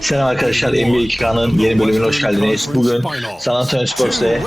Selam arkadaşlar NBA 2K'nın yeni bölümüne hoş geldiniz. Bugün San Antonio Spurs'te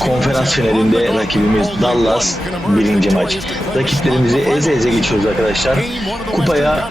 konferans finalinde rakibimiz Dallas birinci maç. Rakiplerimizi eze eze geçiyoruz arkadaşlar. Kupaya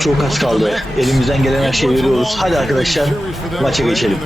çok az kaldı. Elimizden gelen her şeyi veriyoruz. Hadi arkadaşlar maça geçelim.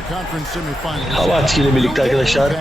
Hava atkıyla birlikte arkadaşlar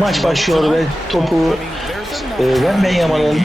maç başlıyor ve topu e, Ben Benyaman'ın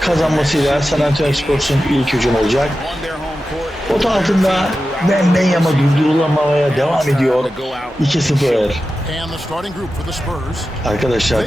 kazanmasıyla San Antonio Spurs'un ilk hücum olacak. Pot altında Ben Benyama durdurulamamaya devam ediyor. 2-0. Arkadaşlar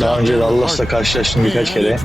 daha önce Dallas'la karşılaştım birkaç kere.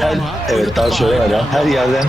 Her, evet daha söylemeden her yerden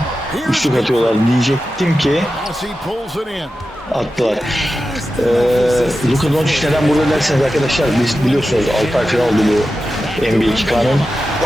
üçlük atıyorlar diyecektim ki attılar. Ee, Luka Doncic neden burada derseniz arkadaşlar biz biliyorsunuz 6 ay oldu bu NBA 2K'nın.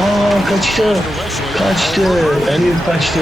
Aa kaçtı. Kaçtı. Elif kaçtı.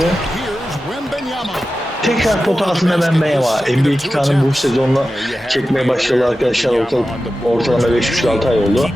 Tekrar pot altında ben Beyama. NBA 2K'nın bu sezonla çekmeye başladı arkadaşlar. Orta, ortalama 5-6 ay oldu.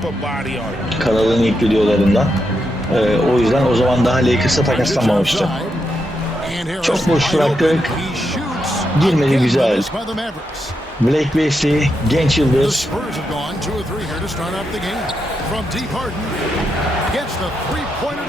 Kanalın ilk videolarından. Ee, o yüzden o zaman daha Lakers'a takaslanmamıştı. Çok boş bıraktık. Girmedi güzel. Blake Beasley, genç yıldız.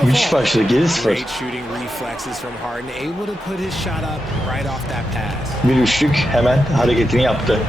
Müthiş başladı. Geri sıfır. Great shooting reflexes from Harden, able to put his shot up right off that pass. Bir üçlük hemen hareketini yaptı.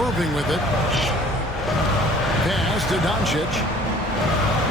Irving with it. Pass to Doncic.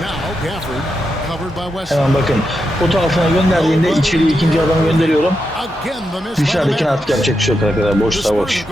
Now Gafford covered by West. Hemen bakın. Potu altına gönderdiğinde içeri ikinci adamı gönderiyorum. Mavericks. artık yapacak bir şey yok Spurs boş.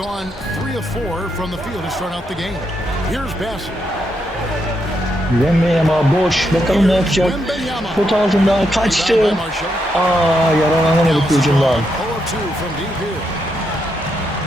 game. Here's Bassett. Wembanyama boş. Bakalım ne yapacak. Pot altında kaçtı. Aa yaralanamadık hücumdan. 0 of 2 from deep here.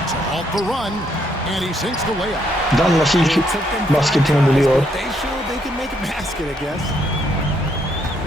So off the run, and he sinks the layup. Dallas ilk basketini buluyor.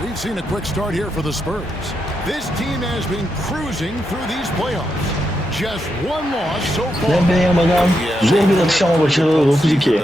We've seen a quick start here for the Spurs. This team has been cruising through these playoffs. Just one loss so far. Wembanyama'dan zor bir atış ama başarılı 9-2.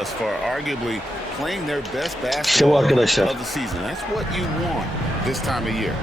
Playing their best basketball arkadaşlar. of the season. That's what you want this time of year.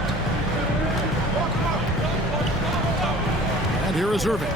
And here is Irving.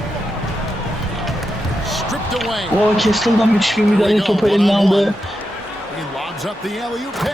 Stripped away. O Kestel'dan müthiş bir müdahale topu eline aldı. He lobs up the alley-oop pass.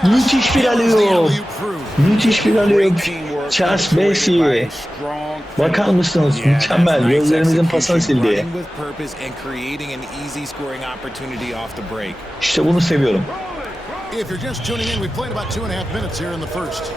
Müthiş bir through. Müthiş bir alıyor. Charles Bassey. Bakar mısınız? Mükemmel. Gözlerimizin pasını sildi. İşte bunu seviyorum. If you're just tuning in, we've played about two and a half minutes here in the first.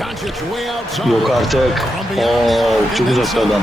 Doncic way outside. Yok artık. Oo, çok uzaklardan.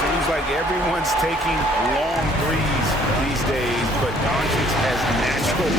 Seems like everyone's taking long threes these days, but Doncic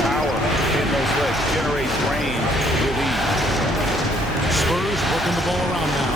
power in those legs, generates range with ease. Spurs working the ball around now.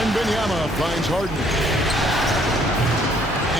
And Benyama finds Harden.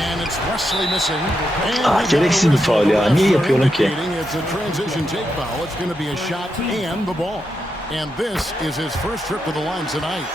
And it's Wesley missing. And Ah, we got gereksiz bir a faul ya. refs Niye are yapıyorum ki? indicating It's a transition take foul. It's going to be a shot and the ball. And this is his first trip to the line tonight.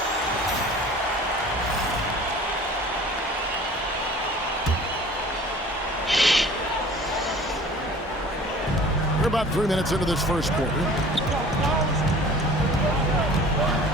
We're about three minutes into this first quarter.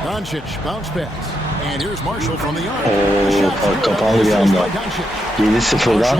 Doncic bounce pass. And here's Marshall from the arc. Oo, fark kapandı bir anda. by Doncic. 7-0'dan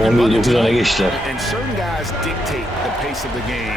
11-9 öne geçtiler.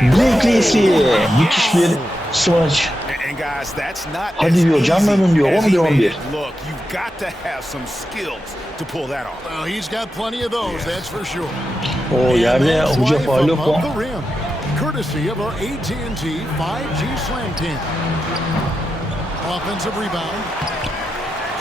Lively. Müthiş bir smaç. Hadi diyor, canlanın diyor, as 11 he made 11. it Look, you've got to have some skills to pull that off. Well, he's got plenty of those, that's for sure. O yerde hoca that's Courtesy of our AT&T 5G Slam Cam. Offensive rebound.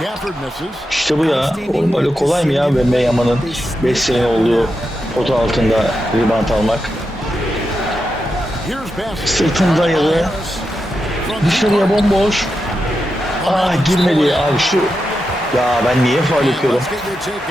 Gafford misses. İşte bu ya. Oğlum öyle kolay mı ya Wembanyama'nın 5 sene olduğu potu altında rebound almak? Sırtını dayalı. Dışarıya bomboş. Aa girmedi abi şu. Ya ben niye faul yapıyorum?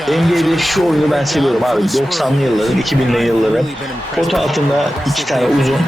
NBA'de şu oyunu ben seviyorum abi. 90'lı yılların, 2000'li yılların potu altında iki tane uzun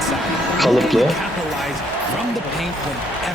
kalıplı.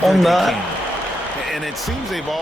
All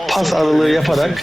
pas aralığı yaparak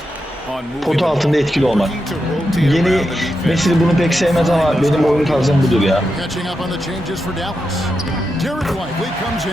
potu altında etkili olmak. Yeni nesil bunu pek sevmez ama benim oyun tarzım budur ya.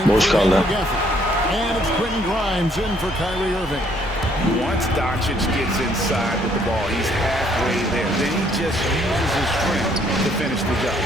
Boş kaldı. Once Doncic gets inside with the ball, he's halfway there. Then he just uses his strength to finish the job.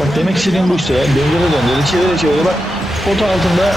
Bak demek istediğim bu işte ya. Döndüre döndüre çevire çevire bak. Pota altında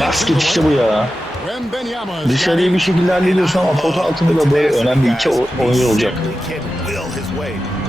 basket işte bu ya. Dışarıyı bir şekilde hallediyorsun ama pota altında da böyle önemli iki o- oyuncu olacak.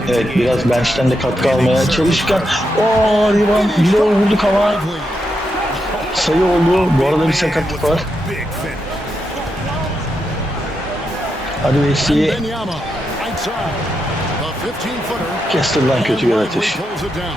Evet biraz bench'ten de katkı almaya çalışırken ooo rebound güzel vurduk ama. Sayı oldu. Bu arada bir sakatlık var. Hadi 15-footer. Kester'dan kötü bir atış. Pulls it down.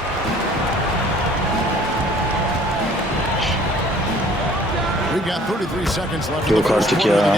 We've got 33 seconds left in Yok artık ya.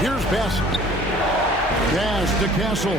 Here's Bassett. Dash to Castle.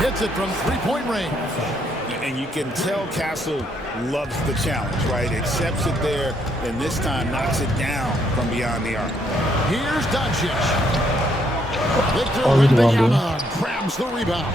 Hits it from three-point range. And you can tell Castle loves the challenge, right? Accepts it there, and this time knocks it down from beyond the arc. Here's Doncic. Victor reboundu. Wembanyama grabs the rebound.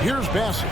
Here's Bassett.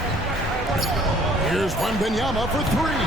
Here's Wembanyama for three.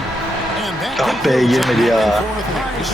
Ah be, girmedi ya.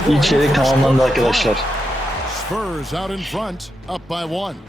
İlk çeyrek tamamlandı arkadaşlar. Spurs out in front, up by one.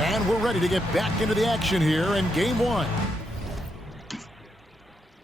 And we're ready to get back into the action here in game one.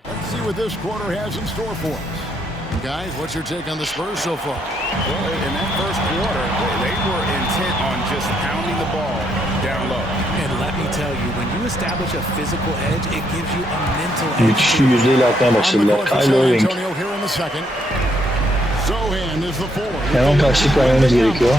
Let's see what this quarter has in store for us. Guys, what's your take on the Spurs so far? Well, in that first quarter, they were intent on just pounding the ball down low. And let me tell you, when you establish a physical edge, it gives you a mental edge. Müthiş bir On the başladılar. Kyle Irving. Hemen karşılık vermemiz gerekiyor.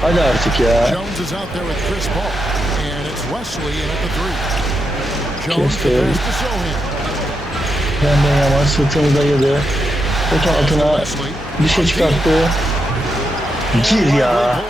Hadi artık ya. Kesti. Benden yaman sırtını dayadı. Pota altına Wesley. dışa çıkarttı. Gir ya.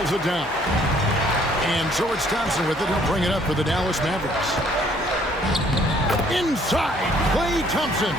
George Thompson with it. He'll bring it up for the Dallas Mavericks. Inside, Clay Thompson.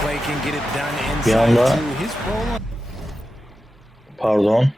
Clay can get it done Bir inside anda- too. His role Pardon.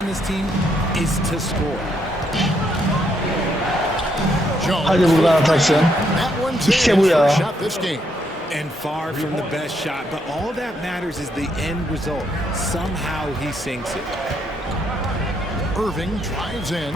this team is to score. Jones. Hadi buradan atarsın. That one's İşte in. bu His ya. first shot this game. And far from the best shot, but all that matters is the end result. Somehow he sinks it. Irving drives in.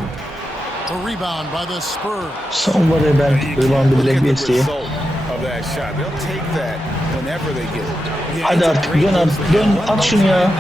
A rebound by the Spurs. Somebody Black at the Beasley'i. result of that shot. They'll take that whenever they get it. Yeah, Hadi artık, dön artık, dön, at şunu ya.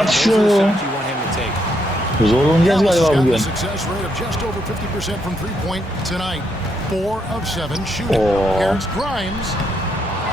At şunu. the shots you want him to take. Zor oynayacağız Dallas galiba bugün. a success rate of just over 50% from three-point tonight. Four of seven shooting. Oh. Here's Grimes.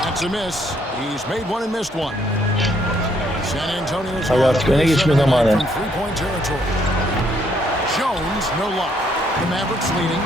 That's a miss. He's made one and missed one. San Antonio's Hadi artık öne geçme 37 zamanı. From three-point territory. Jones, no luck. The Mavericks leading.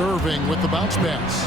Irving with the bounce pass.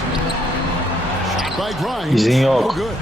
Shot by Grimes. İzin. No good.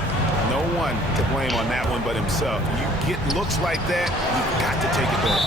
No one to blame on that one but himself. You get looks like that, you've got to take it back.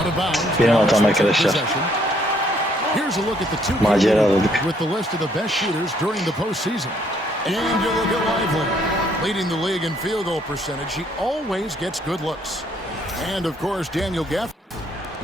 Out of bounds. Benim Dallas hatam will take arkadaşlar. possession. Here's a look at the two Macera with the list of the best shooters during the postseason. And you look at Lively, leading the league in field goal percentage. He always gets good looks. And of course, Daniel Gaff.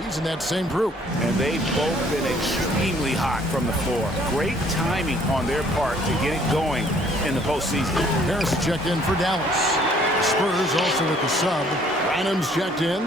He's in that same group. And they've both been extremely hot from the floor. Great timing on their part to get it going in the postseason. Harris checked in for Dallas. Spurs also with the sub. Rynham's checked in.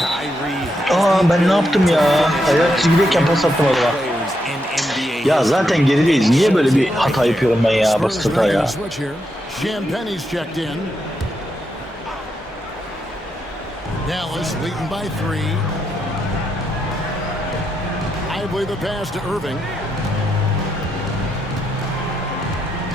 Kyrie Aa ben ne yaptım ya? Ayak çizgideyken pas attım adama. Ya zaten gerideyiz. Niye böyle bir hata yapıyorum ben ya? Basit hata ya. Dallas leading by three. Lively the pass to Irving.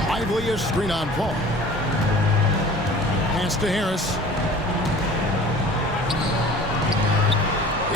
Lively is screen on Paul. Pass to Harris.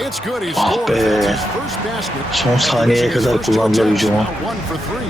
It's good. He Ah scores. be. That's his first basket. Son After saniyeye missing kadar kullandılar hücumu. One for three.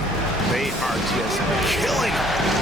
They are just killing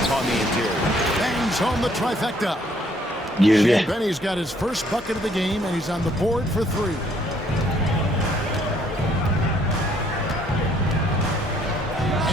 on the interior. Bangs home the trifecta. Girdi. Benny's got his first bucket of the game, and he's on the board for three.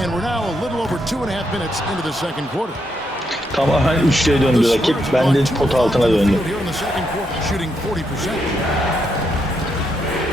And we're now a little over two and a half minutes into the second quarter. Tamamen üçlüye döndü rakip. Ben de pot altına döndüm. Here in the second quarter, shooting 40%.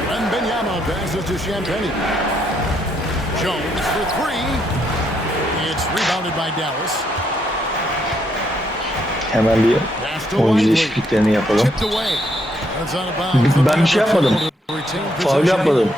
Wembenyama passes to Champagne. Jones for three. It's rebounded by Dallas. Hemen bir oyuncu değişikliklerini yapalım. Ben bir şey yapmadım. Faul yapmadım.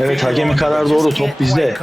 Evet, kararı but doğru, top bizde.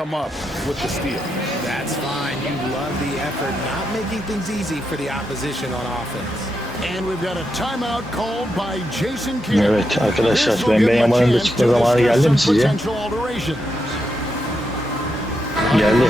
Evet arkadaşlar a Wembanyama'nın da çıkma zamanı geldi mi sizce? Geldi.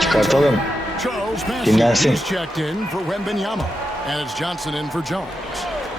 Çıkartalım. Dinlensin.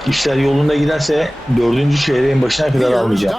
İşler yolunda giderse dördüncü çeyreğin başına kadar almayacağım.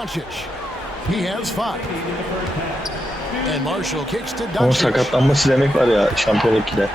Onun sakatlanması demek var ya şampiyonluk gider.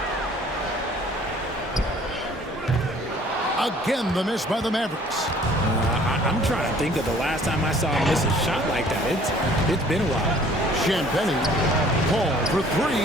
Again, the miss by the Mavericks. Uh, I'm trying to think of the last time I saw him miss a shot like that. It's it's been a while. Champagne. Paul for three.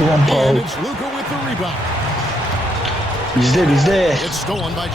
Ulan And Paul it's Luca with the rebound. bizde bizde.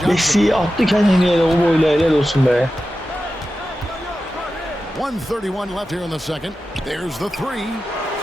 Messi attı kendini yere o boyla helal olsun be. 131 left here in the second. There's the three.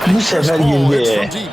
Bu sefer girdi. deep.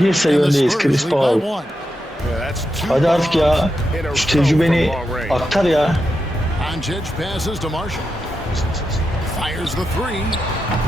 Bir sayı öndeyiz Chris Paul. Hadi artık ya. Şu tecrübeni aktar ya. Doncic passes to Marshall. Fires the three.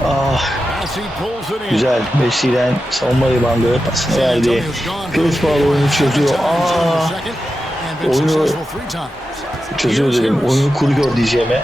Ah As he pulls it in. güzel. Messi'den savunma ribandı pasını verdi. Chris Paul oyunu çözüyor. Aa been oyunu çözüyor dedim. Oyunu kuruyor diyeceğime.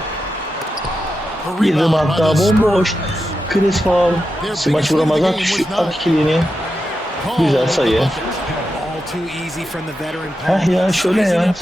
Daha the bomboş. Chris Paul smaç vuramaz at, şu- at ikiliğini. Güzel sayı. Heh ya şöyle ya.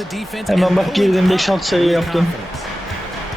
Hemen bak girdim up 5-6 sayı yaptım.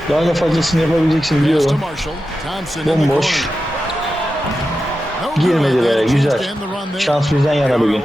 Daha da fazlasını yapabileceksin biliyorum. Bomboş. corner. No Girmedi good. be Chance güzel. Şans bizden yana bugün.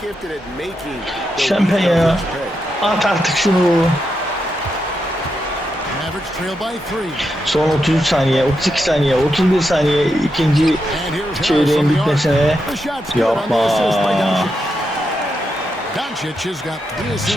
gifted at making the Şampiyon weak ya. numbers pay. At artık şunu. Mavericks trail by three. Son 33 saniye, 32 saniye, 31 saniye ikinci çeyreğin bitmesine. Yapma.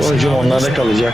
Sonucum onlarda kalacak.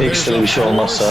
Ekstra bir şey olmazsa.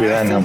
Branham,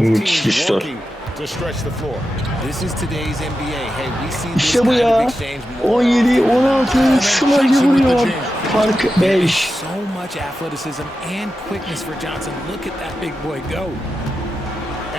Müthiş bir şut. Working to stretch the floor. This is today's NBA. Hey, we see this İşte bu ya. of exchange more 17, 16, şımarcı vuruyor. Fark 5. So much athleticism and quickness for Johnson. Look at that big boy go.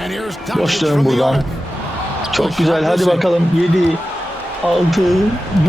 And here's Doncic Boşluyorum from the buradan. Çok güzel hadi bakalım. 7, 6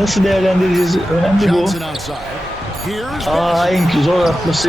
nasıl değerlendireceğiz? Önemli bu. Aa en zor atması.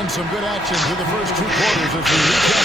and some good action through the first two quarters as we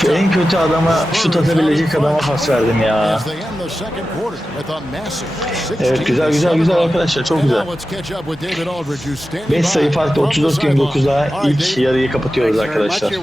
Şu recap en kötü adama şut atabilecek adama pas verdim ya. as they end the second quarter with a massive 16 Evet güzel güzel güzel arkadaşlar çok güzel. now let's catch up with David Aldridge who's standing 5 by sayı farklı from the 34-29'da sideline. All right, ilk David. yarıyı kapatıyoruz arkadaşlar.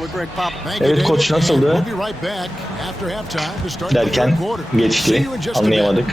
Evet, koç nasıldı? Derken geçti. Anlayamadık.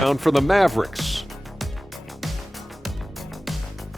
down for the Mavericks.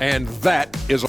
And that is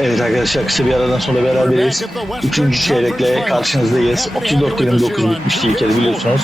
Evet arkadaşlar kısa bir aradan sonra beraberiz. Üçüncü çeyrekle karşınızdayız. 34-29 bitmişti ilk yarı biliyorsunuz.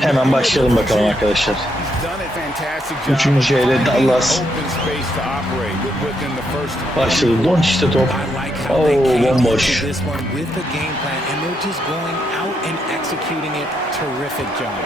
Hemen başlayalım bakalım arkadaşlar. He's done a fantastic job Üçüncü of çeyrek finding Dallas. open space to operate with- within the first Başladı. Doncic'te top. I like how Oo they came bomboş. into this one with the game plan, and they're just going out and executing it. Terrific job.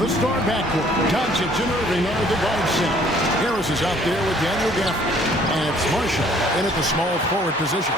The star backcourt. Doncic and Irving are the guard center. Harris is out there with Daniel Gaffney. And it's Marshall in at the small forward position.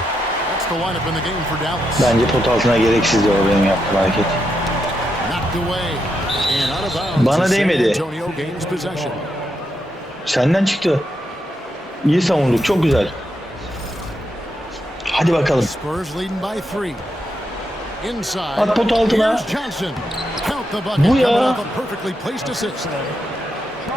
That's the lineup in the game for Dallas. Bence pot altına gereksizdi o benim yaptığım hareket. Knocked away. Bana değmedi. Senden çıktı. İyi savunduk. Çok güzel. Hadi bakalım. At pot altına. Bu ya.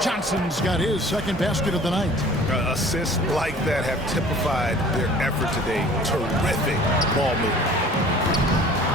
Johnson's got his second basket of the night. Uh, assists like that have typified their effort today. Terrific ball movement.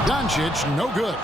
Doncic, no good.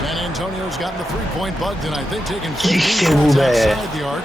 San Antonio's gotten the three-point bug tonight. They've taken 15 İşte shots bu be. outside the arc.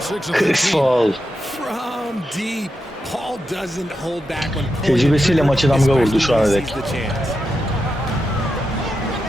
Six of Chris 15. Paul. From deep. Paul doesn't hold back when Tecrübesiyle maça damga vurdu şu ana dek. when he sees the chance.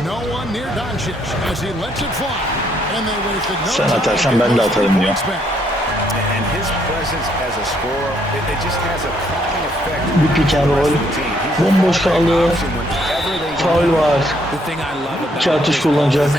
No one near Doncic as he lets it fly. And they wasted no Sen atarsan ben de atarım diyor. points back. And his presence as a scorer, it, it just has a calming effect. Bir pick and roll. Bomboş kaldı. Faul var. Paul kullanacak.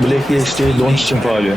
Blacklisted, his Doncic'in faulü.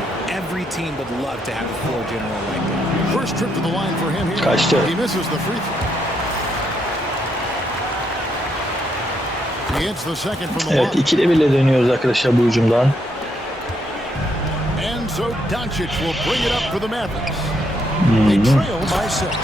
Kaçtı. Evet ikide birle dönüyoruz arkadaşlar bu hücumdan. And so Doncic will bring it up for the Mavericks. Hmm. They trail by six.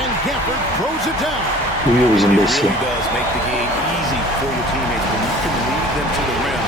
And Gafford throws it down. Uyuyor bizim It Besi. really does make the game easy for your teammates when you can lead them to the rim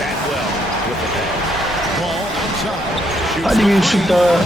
that well with the pass. Ball outside. Shoots Hadi the bir three. üçlük daha.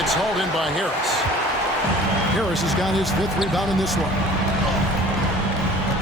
It's hauled in by Harris. Harris has got his fifth rebound in this one.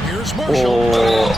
Here's Marshall. Oo.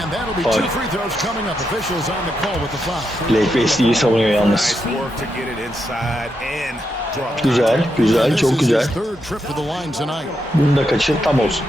And that'll be Faul. two free throws coming up. Officials on the call with the foul. Blake Wesley iyi savunuyor yalnız. Nice work to get it inside and draw. Güzel, güzel, This çok is güzel. his third trip to the line tonight. Bunu da kaçır tam olsun.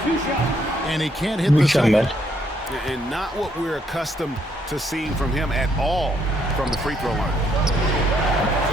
And he can't hit the Mükemmel. second. And not what we're accustomed to seeing from him at all from the free throw line.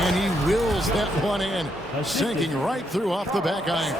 And he wills that one in. Sinking right through off the back iron.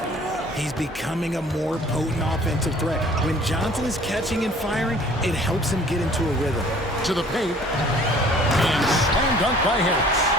He's becoming a more potent offensive threat. When Johnson is catching and firing, it helps him get into a rhythm. To the paint. And slam dunk by Harris.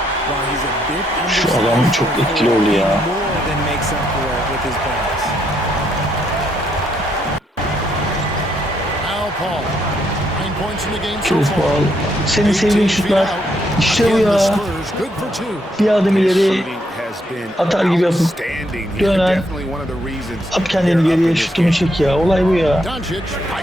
Şu adam çok etkili oldu ya. he more than makes up for it with his balance. Al Paul. Nine points in the game so Chris far. Paul. Senin 18 sevdiğin şutlar. İşte bu ya. Bir adım ileri atar gibi yapıp reasons at kendini geriye şutunu çek ya. Olay bu ya.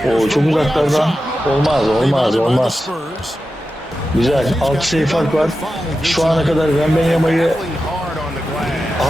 Oo çok uzaklardan. Olmaz olmaz olmaz. Güzel. 6 sayı fark var. Şu ana kadar glass.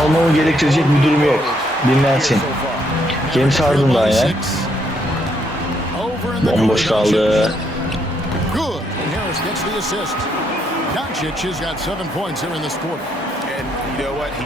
almamı gerektirecek bir durum yok. Dinlensin. James Harden'dan ya. Bomboş kaldı.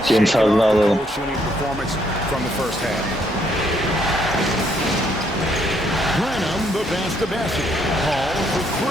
James Harden'ı alalım. cold shooting performance from the first half. Branham, the pass to Bassett. Hall for three.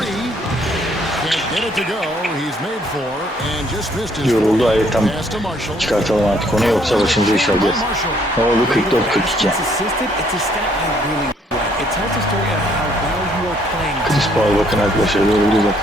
Yoruldu, Marshall. Çıkartalım artık onu yoksa başımıza iş alacağız. Ne oldu 44-42. It's assisted. It's a stat I really like. It tells a story of how well you are playing. Chris Paul bakın arkadaşlar yoruldu bak.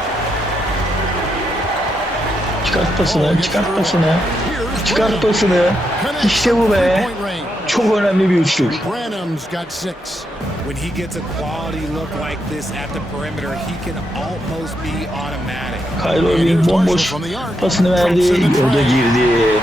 Çıkart pasını, çıkart pasını. İşte bu be. Çok önemli bir üçlük. When he gets a quality look like this at the perimeter, he can almost be automatic. Kylo Irving bomboş pasını verdi. O da girdi.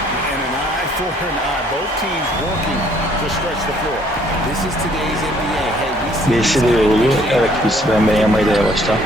Besi de yoruldu. Evet biz ben Benyama'yı da yavaştan.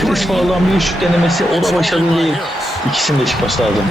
Chris Paul'dan bir üçlük denemesi o da başarılı değil. İkisinin de çıkması lazım.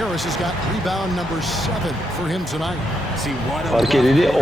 Fark edildi. Oo.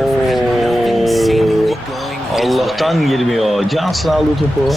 Allah'tan girmiyor. Johnson aldı topu.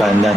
Benden.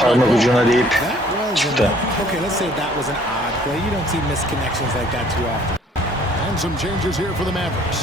Parmak ucuna deyip çıktı. And some changes here for the Mavericks.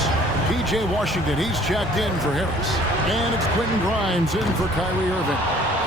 PJ Washington, he's checked in for Harris. And it's Quentin Grimes in for Kyrie Irving.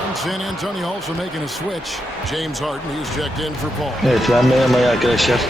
And San Antonio also making a switch. James Harden, he's checked in for Paul. Evet ben Benyama'yı arkadaşlar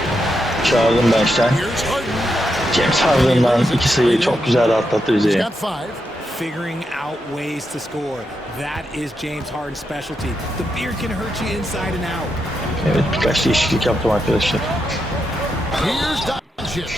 çağırdım bench'ten. Here's Harden. James Harden'dan iki sayıyı çok güzel atlattı bizi. He's got five. Figuring out ways to score. That is James Harden's specialty. The beard can hurt you inside and out. Evet birkaç değişiklik yaptım arkadaşlar. Here's Doncic.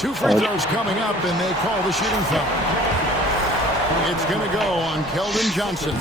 Two free Oh. throws coming up, and they call the shooting foul. It's going to go on Keldon Johnson.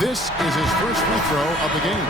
This is his first free throw of the game.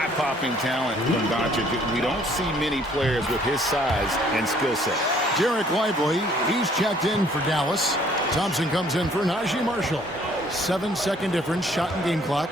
Eye-popping talent from Doncic. We don't see many players with his size and skill set. Derek Lively, he's checked in for Dallas. Thompson comes in for Najee Marshall. Seven second difference, shot and game clock.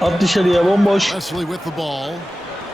At dışarıya bomboş. Wesley with the ball.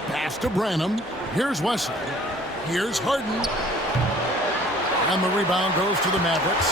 Pass to Branham. Here's Wesley. Here's Harden. And the rebound goes to the Mavericks.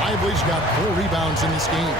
Lively's got four rebounds in this game.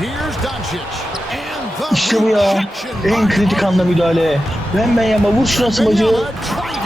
Here's Doncic. And the İşte bu ya. En kritik anda müdahale. Ben ben yama vur şuna smacı.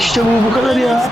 İşte bu bu kadar ya.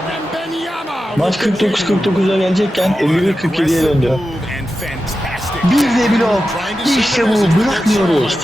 Maç with the 49-49'a gelecekken 51-47'ye döndü. Bir de blok. İşte bu bırakmıyoruz.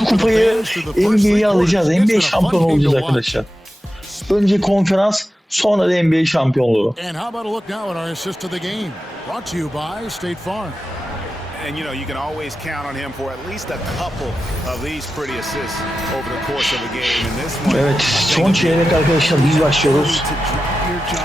Bu kupayı three alacağız. NBA şampiyon olacağız arkadaşlar. Önce konferans sonra da NBA şampiyonluğu. And how about a look now at our assist to the game? Brought to you by State Farm. And you know, you can always count on him for at least a couple of these pretty assists over the course of a game. And this one, Evet son çeyrek arkadaşlar biz başlıyoruz.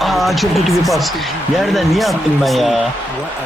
Aa çok kötü bir pas. Yerden niye attım ben ya?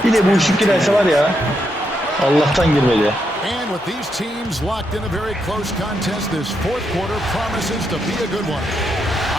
Bir de bu ışık girerse var ya. Allah'tan girmedi. And with these teams locked in a very close contest, this fourth quarter promises to be a good one.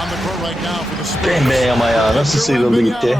On the court right now for the Spurs. Ama ya nasıl sıyrıldı gitti.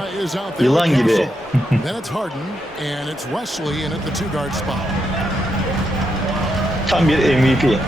Yılan gibi. Then it's Harden and it's Wesley in at the two guard spot. Tam bir MVP.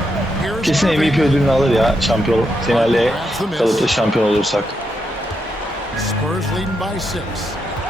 Kesin. MVP ödülünü alır ya şampiyon finale kalıp da şampiyon olursak.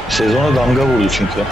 Sezona damga vurdu çünkü.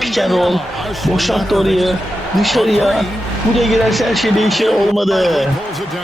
Pick and roll. Boşalttı orayı. Dışarıya. Bu da girerse her şey değişir. Olmadı.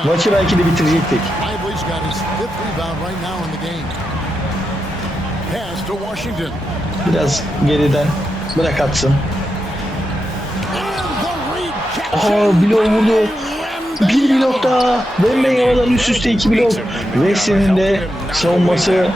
Maçı belki de bitirecektik. Biraz geriden bırak atsın. Rejection blok vurdu. Bir blok daha. Wembanyama'dan üst üste iki blok. Wesley'nin de savunması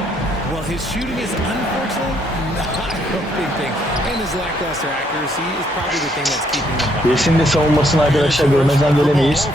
Wesley'nin de savunmasını arkadaşlar görmezden gelemeyiz.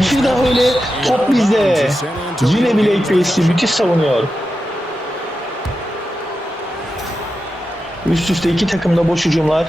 Bir şey daha öyle. Top bizde. Yine Blake Wesley müthiş savunuyor. Üst üste iki takımda boş hücumlar.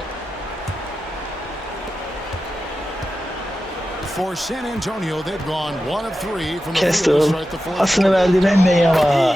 For San Antonio, they've gone one of three from the field to Kestel pasını verdi Wembanyama.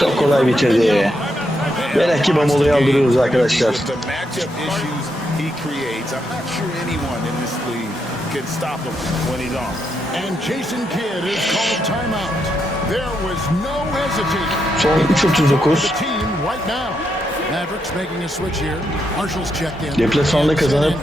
Çok kolay bitirdi. Ve rakip Amolu'yu aldırıyoruz arkadaşlar. Son 3.39. The team right now. Mavericks making a switch here. Marshall's checked in. Deplasmanda kazanıp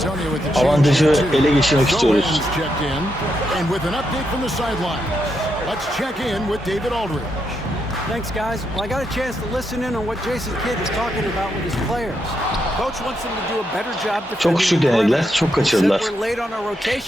avantajı ele geçirmek istiyoruz. Williams checked in. And with an update from the sideline, let's check in with David Aldridge. Thanks, guys. Well, I got a chance to listen in on what Jason Kidd is talking about with his players. Coach wants them to do a better job Çok the denediler, çok kaçırdılar.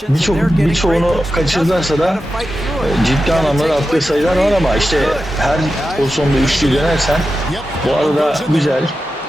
Birçok they're getting birçoğunu kaçırırlarsa da customers. Gotta fight through it. ciddi anlamda attığı sayılar var ama işte her pozisyonda üçlüyü denersen Yep. bu arada güzel.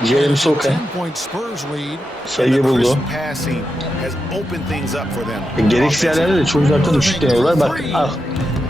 Jeremy It's a Sokan 10-point Spurs lead. sayıyı buldu. Crisp passing has opened things up for them. E, Gereksiz yerlerde de çok uzaktan üçlük deniyorlar. Bak al.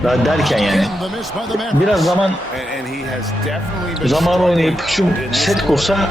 Daha derken yani. Biraz zaman zaman oynayıp şu set kursa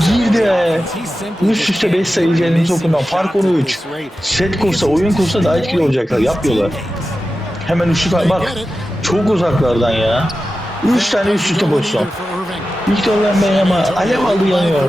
girdi. Üst üste just 5 sayı Sokan'dan. his Fark shots at 13. this rate. Set kursa, oyun kursa daha etkili olacaklar. Yapmıyorlar. Hemen üçlük var. Bak çok uzaklardan ya. 3 tane üst üste pozisyon. Victor Wembanyama alev aldı yanıyor.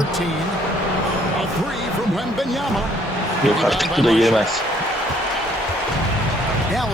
Yok artık bu da girmez.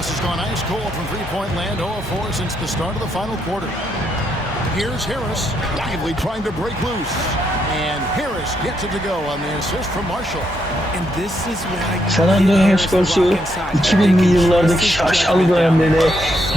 Dallas has gone ice cold from three-point land, 0 of 4 since the start of the final quarter. Here's Harris, lively trying to break loose. And Harris gets it to go on the assist from Marshall. And this is why San Antonio Spurs'u rock inside. 2000'li yıllardaki şaşalı dönemlerine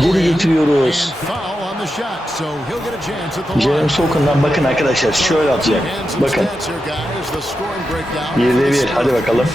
geri getiriyoruz. And foul on the shot, so he'll get a chance at the Jeremy line. Sokan'dan bakın arkadaşlar şöyle atacak. Bakın stats here, guys. The scoring breakdown. 1'de 1 hadi bakalım.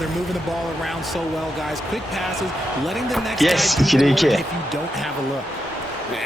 They're moving the ball around so well, guys. Quick passes, letting the next Yes, guy do the 2'de work 2. if you don't have a look.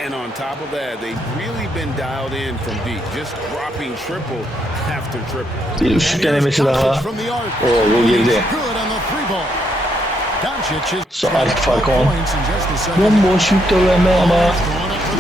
And on top of that, they've really been dialed in from deep, just dropping triple after triple. Bir üçlük denemesi daha. Oo bu girdi. So, artık fark on. points in just a second. Bomboş Victor Wembanyama.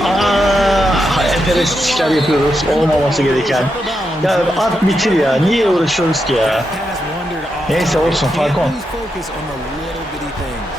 Aaa enteresan işler yapıyoruz. Olmaması gereken. Ya at bitir ya. Niye uğraşıyoruz ki ya? Neyse olsun fark on. lose focus on the little bitty things.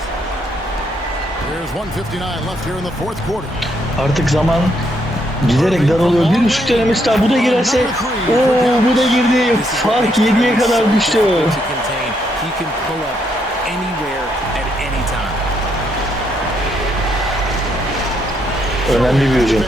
There's 159 left here in the fourth quarter. Artık zaman giderek daralıyor. Bir üçlük denemesi daha. Bu da girerse. Oo bu da girdi. Fark 7'ye kadar düştü. Önemli bir hücum.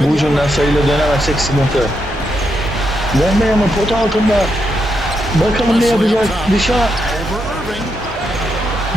Bu hücumdan sayıyla dönemezsek sıkıntı. Wembanyama pot altında. Bakalım ne yapacak. Dışa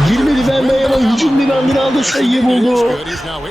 girmedi Wembanyama hücum bir bandını aldı sayıyı buldu.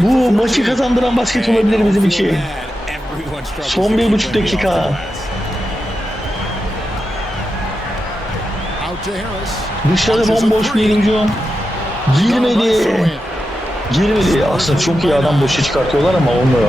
Bu maçı kazandıran basket olabilir bizim için. Son bir buçuk dakika. Dışarı bomboş bir hücum. Girmedi. Girmedi. Aslında çok iyi adam boşa çıkartıyorlar ama olmuyor.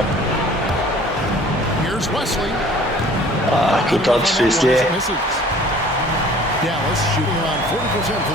Ah kötü atış testi.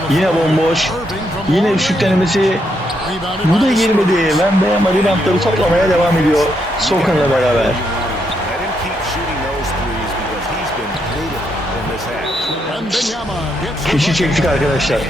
Yine bomboş. Yine üçlük denemesi. Bu da girmedi. Wembanyama reboundları toplamaya devam ediyor. Sokan'la beraber. Fişi çektik arkadaşlar.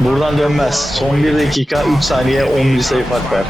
Buradan dönmez. Son 1 dakika 3 saniye 11 sayı fark var.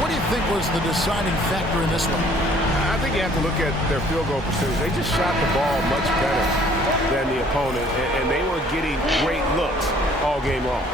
What do you think was the deciding factor in this one? I think you have to look at their field goal percentage. They just shot the ball much better than the opponent, and, and they were getting great looks all game long.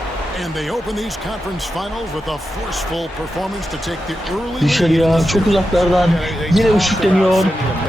And they open these conference finals with a forceful performance to take the early. Dışarıya çok uzaklardan yine üçlük deniyor.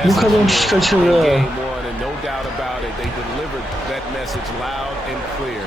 Bu kadar uçuş kaçırdı. Game one, and no doubt about it, they delivered that message and clear.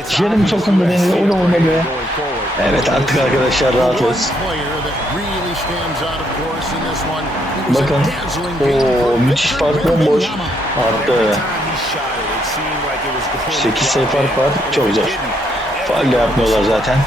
It's Jeremy obvious Sokun da who has deniyor, o da saved olmadı. going forward. Evet artık arkadaşlar One rahatız. Bakın. for müthiş fark bomboş. Arttı. Every time he shot it, it seemed like it was going 8 sayı fark var. Çok didn't. Faal de yapmıyorlar zaten.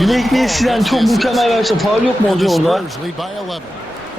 Bilek Messi'den çok mükemmel verse. Faul yok mu hocam orada? Spurs lead by 11.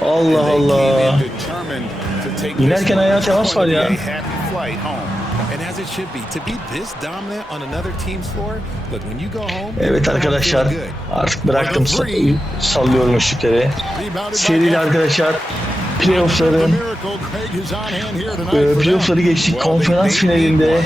Allah Allah. İnerken ayağa temas var ya. Be a happy flight home. And as it should be, to be this dominant on another team's floor, look, when you go home, Evet arkadaşlar artık bıraktım sa- sallıyorum ışıkları. Serili arkadaşlar playoffların e, them. playoffları geçtik. Konferans finalinde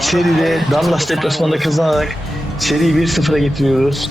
seride Dallas deplasmanında kazanarak seriyi 1-0'a getiriyoruz.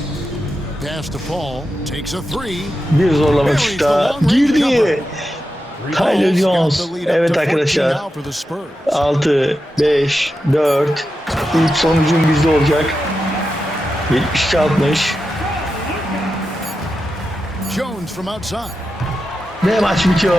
Bir zorlama range Girdi. Tyler Jones. Evet to 14 arkadaşlar. now for the Spurs. 6, 5, 4. İlk sonucum bizde olacak. 72-60. Jones from outside. Ve maç bitiyor.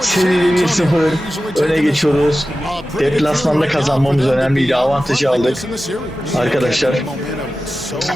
Seride 1-0 öne geçiyoruz. Deplasmanda kazanmamız önemliydi. Avantajı aldık. Arkadaşlar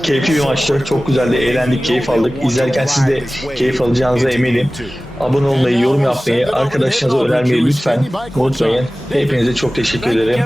keyifli bir maçtı. Çok güzeldi. Eğlendik, keyif aldık. İzlerken siz de keyif alacağınıza eminim. Abone olmayı, yorum yapmayı, arkadaşlarınıza önermeyi lütfen unutmayın. Hepinize çok teşekkür ederim.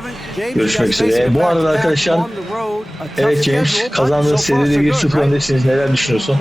Görüşmek üzere. Bu arada arkadaşlar, evet James kazandığınız seride 1-0 öndesiniz. Neler düşünüyorsun?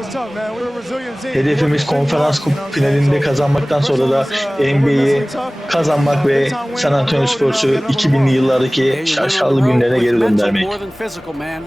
Hedefimiz konferans kup finalinde kazanmaktan sonra da NBA'yi kazanmak ve San Antonio Spurs'u 2000'li yıllardaki şaşalı günlerine geri döndürmek.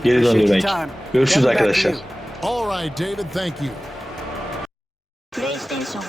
Geri döndürmek. Görüşürüz arkadaşlar. All right, David, thank you. PlayStation.